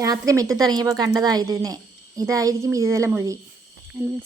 രാത്രി മുറ്റത്തിറങ്ങിയപ്പോൾ കണ്ടതായതിനെ ഇതായിരിക്കും ഇരുതല മൊഴി.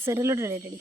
സെറിലോട്ട് റെഡി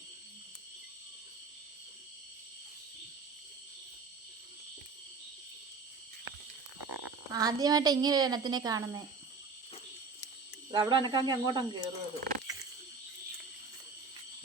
ആദ്യമായിട്ട് ഇങ്ങനെ ഒരു എണ്ണത്തിനെ കാണുന്നത് അത് അവിടെ അനക്കാങ്കി അങ്ങോട്ടങ്ങ് കയറുന്നത്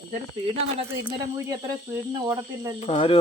എന്തൊരു സ്പീഡാണ് നടക്കുന്നത് ഇന്നലെ മൂരി അത്ര സ്പീഡിന് ഓടത്തില്ലല്ലോ. ആര്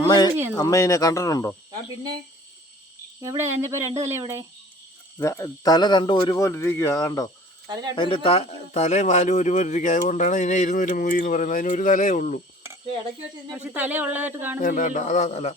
അമ്മ അമ്മ ഇതിനെ കണ്ടിട്ടുണ്ടോ? പിന്നെ? എവിടെ? എന്നിപ്പോ രണ്ടു തല എവിടെ? തല രണ്ടും ഒരുപോലെ ഇരിക്കുക കണ്ടോ അതിന്റെ തലയും വാലും ഒരുപോലെ ഇരിക്കുക അതുകൊണ്ടാണ് ഇതിനെ ഇരുന്നൂറ് മൂലി എന്ന് പറയുന്നത്. അതിന് ഒരു തലയേ ഉള്ളൂ. അതാ തല.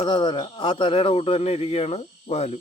അതാ തല. ആ തലയുടെ കൂട്ട് തന്നെ ഇരിക്കുകയാണ് വാലു.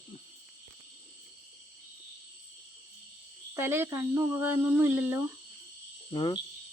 തലയിൽ കണ്ണു ഒന്നും ഇല്ലല്ലോ?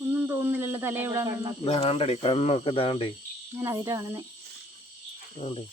ഒന്നും തോന്നുന്നില്ലല്ലോ തല എവിടെ ദാണ്ടടി കണ്ണൊക്കെ ദാണ്ടേ. ഞാൻ അതിലാണ് കണ്ടോ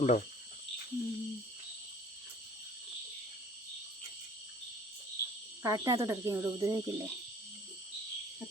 ഉണ്ടോ? കാട്ടിനകത്തോട്ട് ഇറക്കി ഇവിടെ ഉപദ്രവിക്കില്ലേ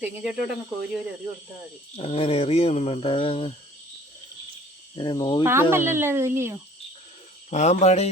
തെങ്ങിച്ചട്ടോട്ട് അങ്ങ് കോരി ഒരു എറി കൊടുത്താൽ മതി. അങ്ങനെ എറിയൊന്നും വേണ്ട. അങ്ങനെ പാമ്പല്ലല്ലോ ഇല്ലയോ പാമ്പാടി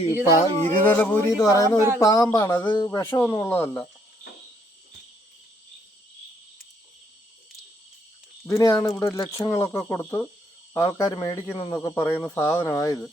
ഇരുതലപൂരി എന്ന് പറയുന്ന ഒരു പാമ്പാണ്. അത് വിഷമൊന്നും ഉള്ളതല്ല. ഇതിനെയാണ് ഇവിടെ ലക്ഷങ്ങളൊക്കെ കൊടുത്ത് ആൾക്കാർ മേടിക്കുന്നെന്നൊക്കെ പറയുന്ന സാധനമായത്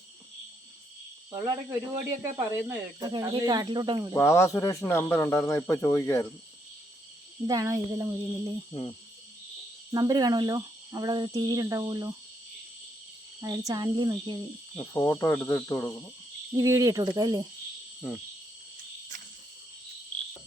വെള്ളടയ്ക്ക് ഒരു കോടിയൊക്കെ പറയുന്നത് കേട്ടു വിടും. വാവാ സുരേഷിന്റെ അമ്പലം ഉണ്ടായിരുന്ന? ഇപ്പൊ ചോദിക്കായിരുന്നു. ഇതാണോ ഇതെല്ലാം മുരിയുന്നില്ലേ. നമ്പർ കാണുമല്ലോ? അവിടെ ടി വിയിലുണ്ടാവുമല്ലോ അതായത് ചാനലിൽ നോക്കിയാൽ മതി. ഫോട്ടോ എടുത്തിട്ട് കൊടുക്കണം. ഈ വീഡിയോ ഇട്ട് കൊടുക്കാം അല്ലേ?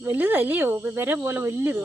വലുതല്ലയോ? വരെ പോലെ വലുത്.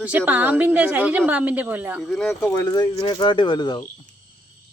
പക്ഷെ പാമ്പിന്റെ ശരീരം പാമ്പിന്റെ പോലെ ഇതിനേക്കാട്ടി വലുത് ഇതിനെക്കാട്ടി വലുതാവും.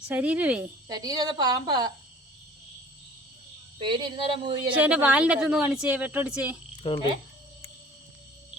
ശരീരമേ? ശരീരം പാമ്പാ. പക്ഷെ എന്റെ വാലിന്റെ അടുത്തൊന്ന് കാണിച്ചേ വെട്ടൊടിച്ചേ.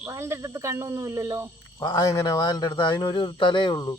വാലിന്റെ അടുത്ത് കണ്ണൊന്നും ഇല്ലല്ലോ ആ എങ്ങനെ? വാലിന്റെ അടുത്ത് അതിനൊരു തലയേ ഉള്ളൂ.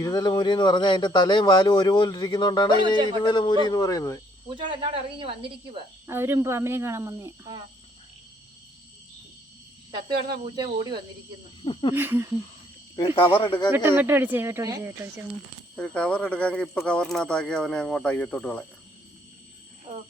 ഇരുതല മൂരി എന്ന് പറഞ്ഞാൽ അതിന്റെ തലയും വാലും ഒരുപോലെ ഇരിക്കുന്നോണ്ടാണ് ഇതിനെ ഇരുതല മൂരി എന്ന് പറയുന്നത്. അവരും പാമ്പിനെ കാണാൻ വന്നേ. ചത്തു കിടന്ന പൂച്ച ഓടി വന്നിരിക്കുന്നു. കവർ എടുക്കാൻ വെട്ടം വെട്ടൊടിച്ചേ വെട്ടൊടിച്ചേ വെട്ടൊടിച്ചേ ഒരു കവർ എടുക്കാമെങ്കിൽ ഇപ്പൊ കവറിനകത്താക്കി അവനെ അങ്ങോട്ട് അയ്യത്തോട്ട് കളയാം.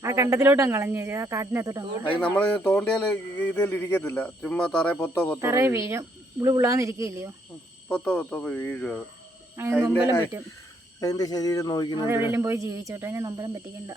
ആ കണ്ടത്തിലോട്ട് കളഞ്ഞു ആ കാട്ടിനകത്തോട്ടും നമ്മൾ തോണ്ടിയാൽ ഇതിൽ ഇരിക്കത്തില്ല. ചുമ്മാ തറ പൊത്തോ പൊത്തോ തറയെ വീഴും. ഉള്ളു ഉള്ളാന്നിരിക്കില്ലയോ പൊത്തോ പൊത്തോ വീഴും നൊമ്പലം പറ്റും. അതിന്റെ ശരീരം നോക്കുന്നത് അതെവിടെയെങ്കിലും പോയി ജീവിച്ചോട്ടെ. അതിനെ നൊമ്പലം പറ്റിക്കണ്ട.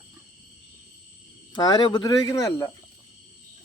ആരെ ഉപദ്രവിക്കുന്നതല്ല.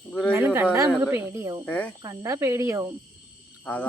നമുക്ക് പേടിയാവും. കണ്ടാ പേടിയാവും.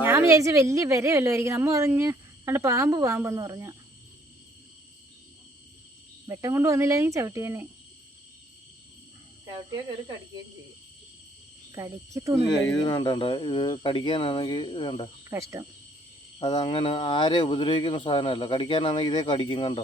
ഞാൻ വിചാരിച്ചു വലിയ വിര വല്ലതായിരിക്കും നമ്മ പറഞ്ഞ് കണ്ട പാമ്പ് പാമ്പെന്ന് പറഞ്ഞ. വെട്ടം കൊണ്ട് വന്നില്ലെങ്കിൽ ചവിട്ടിയനെ. ചവിട്ടിയെ കയറി കടിക്കുകയും ചെയ്യും. കടിക്കത്തൊന്നുമില്ല ഇത് കണ്ടണ്ട ഇത് കടിക്കാനാണെങ്കിൽ ഇത് കണ്ട കഷ്ടം. അത് അങ്ങനെ ആരെ ഉപദ്രവിക്കുന്ന സാധനമല്ല. കടിക്കാനാണെങ്കിൽ ഇതേ കടിക്കും കണ്ടോ?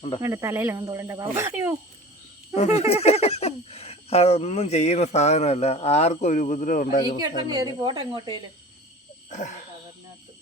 കണ്ടോ? വേണ്ട തലയിലൊന്നും തൊടണ്ട പാവം. അയ്യോ അതൊന്നും ചെയ്യുന്ന സാധനമല്ല. ആർക്കും ഒരു ഉപദ്രവം ഈ ഉണ്ടാക്കുന്ന കിടത്തം കയറി പോട്ടെ എങ്ങോട്ടേലും കവറിനകത്ത്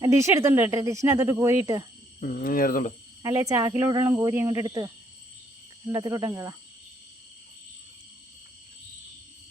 ഡിഷ് എടുത്തോണ്ട് ഡിഷിനകത്തോട്ട് കോരിയിട്ട്. ഉം, എടുത്തോണ്ടോ അല്ലെ ചാക്കിലോട്ടുള്ള കോരി അങ്ങോട്ട് എടുത്ത് കണ്ടത്തിലോട്ടും കളാം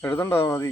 എടുത്തുണ്ടോ മതി?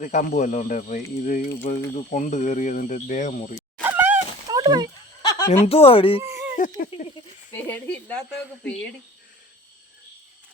ഇത് കമ്പ് വല്ലതും ഉണ്ട് ഇത് ഇത് കൊണ്ട് കയറി അതിന്റെ ദേഹം മുറി. എന്തുവാടി? പേടി. ഇല്ലാത്തവർക്ക് പേടി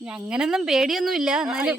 അങ്ങനൊന്നും പേടിയൊന്നും ഇല്ല എന്നാലും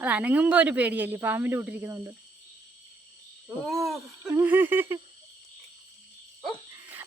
അത് അനങ്ങുമ്പോ ഒരു പേടിയല്ലേ? പാമ്പിന്റെ കൂട്ടിരിക്കുന്നുണ്ട്.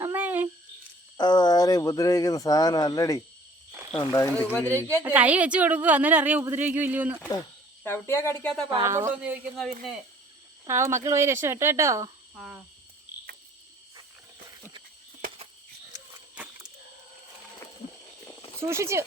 അമ്മേ. അതാരെ ആരെ ഉപദ്രവിക്കുന്ന സാധനം അല്ലടി. കൈ വെച്ച് കൊടുക്കുക അന്നേരം അറിയാം ഉപദ്രവിക്കൂല്ലോന്ന് ചവിട്ടിയാ കടിക്കാത്ത പാമ്പുണ്ടോന്ന് ചോദിക്കുന്ന പിന്നെ. പാവ മക്കൾ പോയി രക്ഷപ്പെട്ടു കേട്ടോ. സൂക്ഷിച്ചു.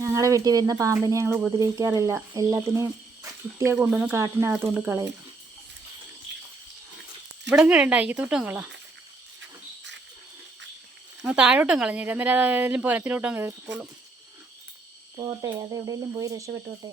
ഞങ്ങളെ വീട്ടിൽ വരുന്ന പാമ്പിനെ ഞങ്ങൾ ഉപദ്രവിക്കാറില്ല. എല്ലാത്തിനെയും കുട്ടിയെ കൊണ്ടുവന്ന് കാട്ടിനകത്തുകൊണ്ട് കളയും. ഇവിടെ ഉണ്ടായി തൂട്ടം കള. താഴോട്ടും കളഞ്ഞില്ല അന്നേരം അതായാലും പുരത്തിലോട്ടും കയറിക്കോളും പോട്ടെ അത് എവിടെയെങ്കിലും പോയി രക്ഷപ്പെട്ടോട്ടെ.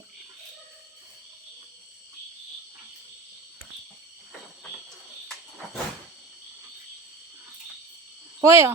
പോയോ?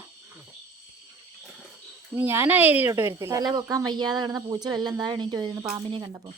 ഞാൻ ആ ഏരിയയിലോട്ട് വരത്തില്ല. തല പൊക്കാൻ വയ്യാതെ കിടന്ന പൂച്ചകളെല്ലാം താഴെ എണീറ്റ് വരുന്നു പാമ്പിനെ കണ്ടപ്പോൾ.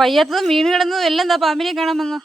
വയ്യാത്തതും വീണ് കിടന്നതും എല്ലാം എന്താ പാമ്പിനെ കാണാൻ വന്ന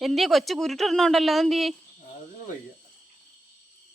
എന്തിയെ കൊച്ചു കുരുട്ടിടണോണ്ടല്ലോ അതെന്തിയെ?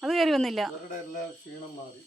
അത് കയറി വന്നില്ല. അവരുടെ എല്ലാം ക്ഷീണം മാറി.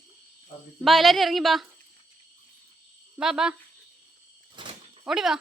ബാ എല്ലാരും ഇറങ്ങി ബാ. ബാ ബാ. ഓടി വാ.